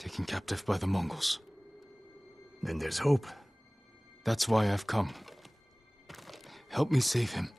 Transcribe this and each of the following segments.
Taken captive by the Mongols. Then there's hope. That's why I've come. Help me save him.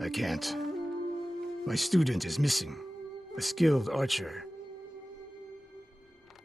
I can't. My student is missing. A skilled archer.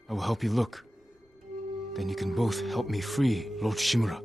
I will help you look. Then you can both help me free Lord Shimura.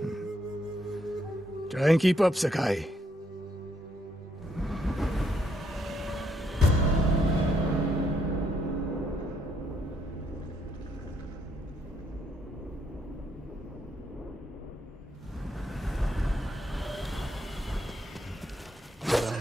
Hmm. Try and keep up, Sakai.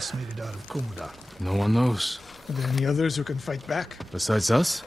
Else made it out of Komoda? No one knows. Are there any others who can fight back? Besides us?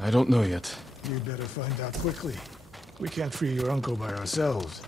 I don't know yet. You better find out quickly. We can't free your uncle by ourselves.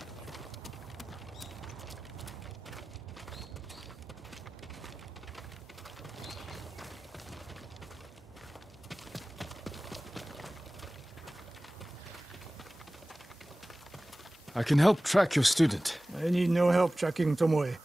I can help track your student. I need no help tracking Tomoe.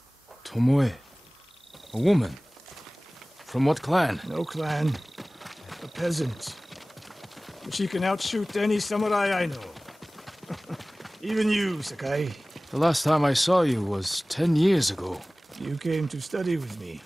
Tomoe. A woman. From what clan? No clan. A peasant. But she can outshoot any samurai I know. Even you, Sakai. The last time I saw you was ten years ago. You came to study with me.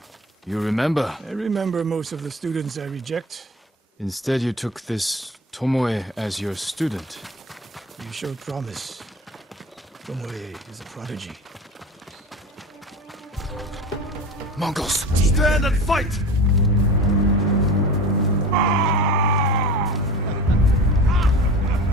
You remember? I remember most of the students I reject. Instead, you took this Tomoe as your student. You showed promise. Tomoe is a prodigy. Mongols! Stand and fight!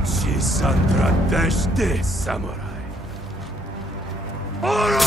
Shisandra Deshte, samurai. Select Bochich.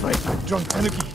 Fight like drunk Tanuki.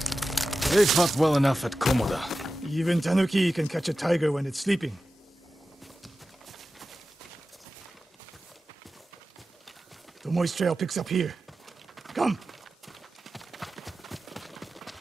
They fought well enough at Komoda. Even Tanuki can catch a tiger when it's sleeping. The moist trail picks up here. Come!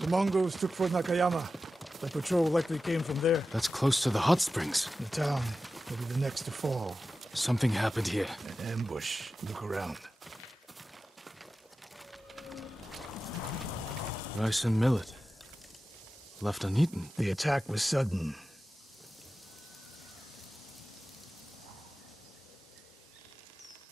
The Mongols took Fort Nakayama. The patrol likely came from there. That's close to the hot springs. The town will be the next to fall. Something happened here. An ambush. Look around. Rice and millet. Left uneaten. The attack was sudden.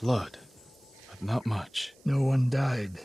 Blood. But not much. No one died.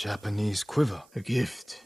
Japanese quiver. A gift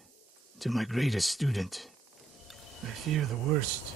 to my greatest student. I fear the worst.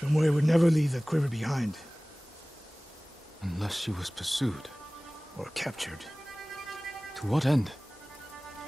Tomoe would never leave that quiver behind, Unless she was pursued. or captured. To what end?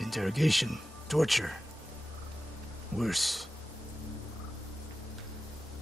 Interrogation, torture. Worse.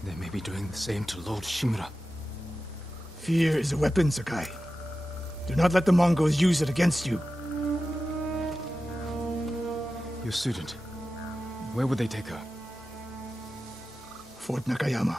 They may be doing the same to Lord Shimura. Fear is a weapon, Sakai. Do not let the Mongols use it against you. Your student. Where would they take her? Fort Nakayama.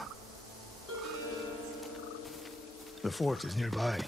The fort is nearby.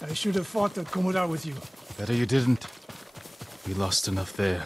I should have fought at Komoda with you. Better you didn't. We lost enough there.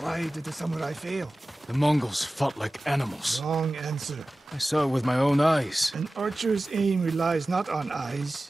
Why did the samurai fail? The Mongols fought like animals. Wrong answer. I saw it with my own eyes. An archer's aim relies not on eyes,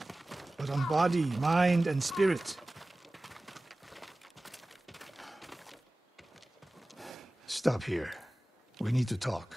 but on body, mind, and spirit. Stop here. We need to talk.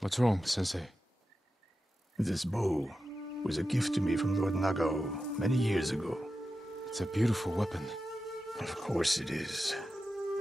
What's wrong, Sensei? This bow was a gift to me from Lord Nagao many years ago. It's a beautiful weapon. Of course it is.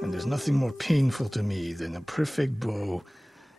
And there's nothing more painful to me than a perfect bow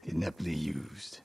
ineptly used.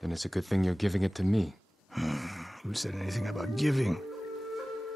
Then it's a good thing you're giving it to me. Hmm, who said anything about giving?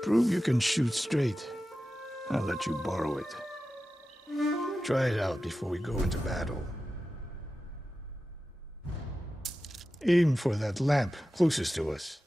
Prove you can shoot straight. I'll let you borrow it. Try it out before we go into battle. Aim for that lamp closest to us.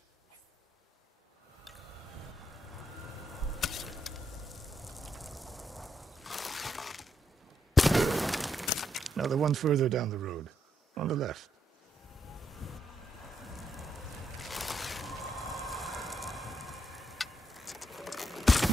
The one further down the road. On the left.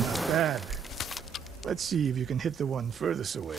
Not bad. Let's see if you can hit the one furthest away.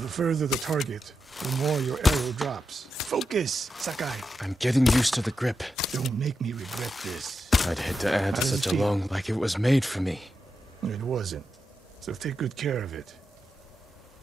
The further the target, the more your arrow drops. Focus, Sakai. I'm getting used to the grip. Don't make me regret this. I'd hate to add How such a long, like it was made for me. It wasn't. So take good care of it.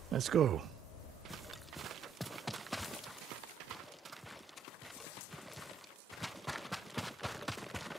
Let's go.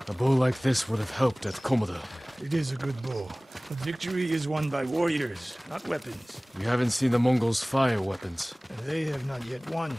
A bow like this would have helped at Komoda. It is a good bow. But victory is won by warriors, not weapons. We haven't seen the Mongols fire weapons. And they have not yet won.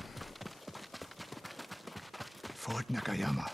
Fort Nakayama.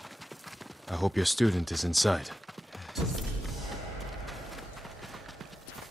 I hope your student is inside.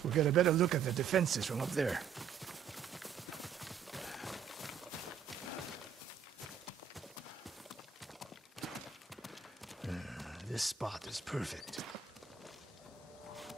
We'll get a better look at the defenses from up there. Uh, this spot is perfect.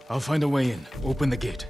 I'll find a way in. Open the gate.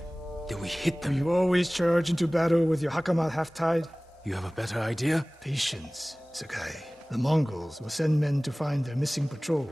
Then we hit them. You always charge into battle with your hakama half-tied? You have a better idea? Patience, Sakai. The Mongols will send men to find their missing patrol.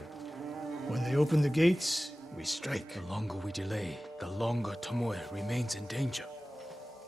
When they open the gates, we strike. The longer we delay, the longer Tomoe remains in danger.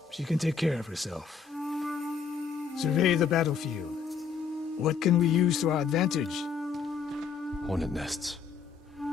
She can take care of herself. Survey the battlefield. What can we use to our advantage? Hornet nests.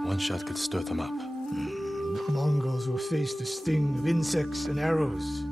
One shot could stir them up. Hmm, the Mongols will face the sting of insects and arrows.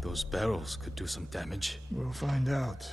Those barrels could do some damage. We'll find out.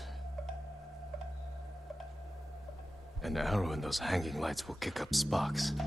An arrow in those hanging lights will kick up sparks.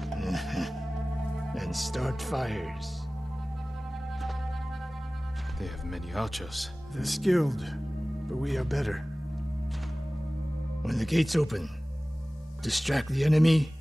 And start fires. They have many archers. They're skilled, but we are better. When the gates open, distract the enemy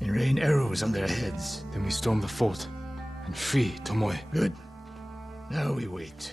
and rain arrows on their heads. Then we storm the fort and free Tomoe. Good. Now we wait.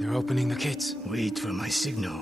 They're opening the gates. Wait for my signal.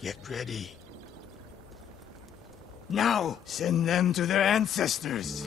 Get ready. Now, send them to their ancestors.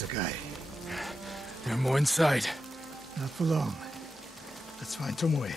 Sakai. There are more inside. Not for long. Let's find Tomoe.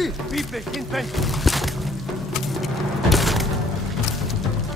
Ready? People invented.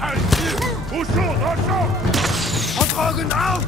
Ein Ziel! Hochschon, hochschon! Und Augen auf!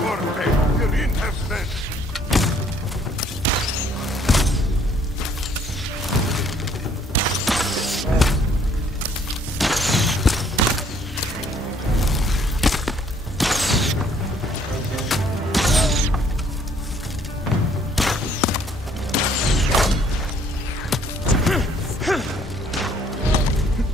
You're in heaven.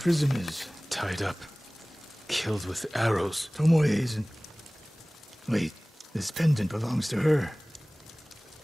prisoners. Tied up. Killed with arrows. Tomoe's and... Wait, this pendant belongs to her.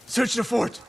Search the fort!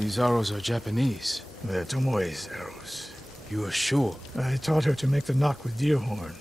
These arrows are Japanese. They're Tomoe's arrows. You are sure? I taught her to make the nock with deer horn.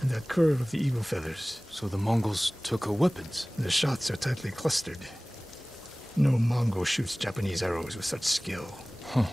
And that curve of the eagle feathers. So the Mongols took her weapons. The shots are tightly clustered. No Mongol shoots Japanese arrows with such skill. Huh.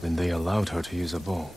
Then they allowed her to use a bow.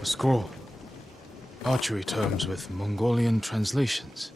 A scroll. Archery terms with Mongolian translations.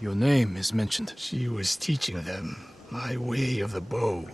Your name is mentioned. She was teaching them my way of the bow.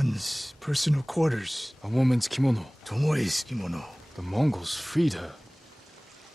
Someone's personal quarters. A woman's kimono. Tomoe's kimono. The Mongols freed her.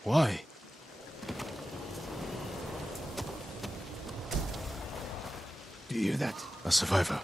Why? Do you hear that? A survivor.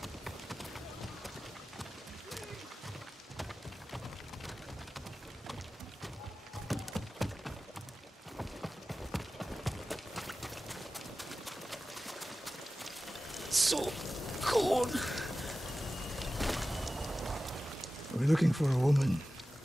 For a woman,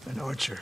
an archer.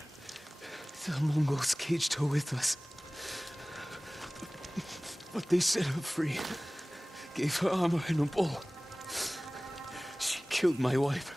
The Mongols caged her with us. But they set her free. Gave her armor and a bow. She killed my wife.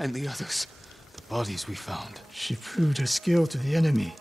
And the others. The bodies we found. She proved her skill to the enemy.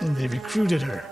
And they recruited her.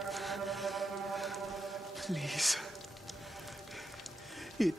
Please. It.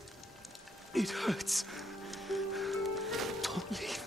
It hurts. Don't leave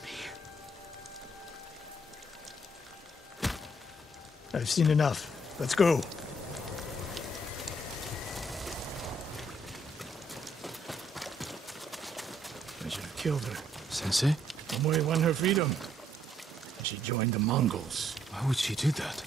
I've seen enough. Let's go. I should have killed her. Sensei? Tomoe won her freedom. And she joined the Mongols. Why would she do that?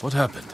What happened?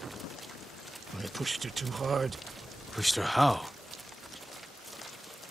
I pushed her too hard. Pushed her how?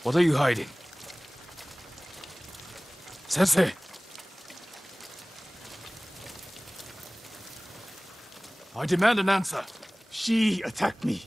What are you hiding? Sensei! I demand an answer. She attacked me.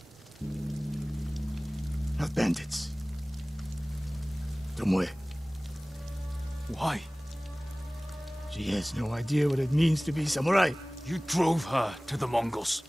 Not bandits. Tomoe. Why? She has no idea what it means to be samurai. You drove her to the Mongols.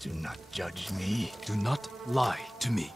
Do not judge me. Do not lie to me.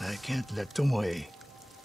I can't let Tomoe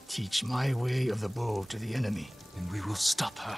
teach my way of the bow to the enemy. Then we will stop her.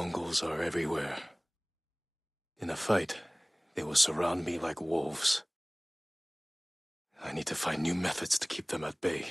Mongols are everywhere. In a fight, they will surround me like wolves. I need to find new methods to keep them at bay.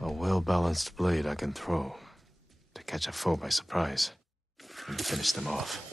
A well-balanced blade I can throw to catch a foe by surprise and finish them off.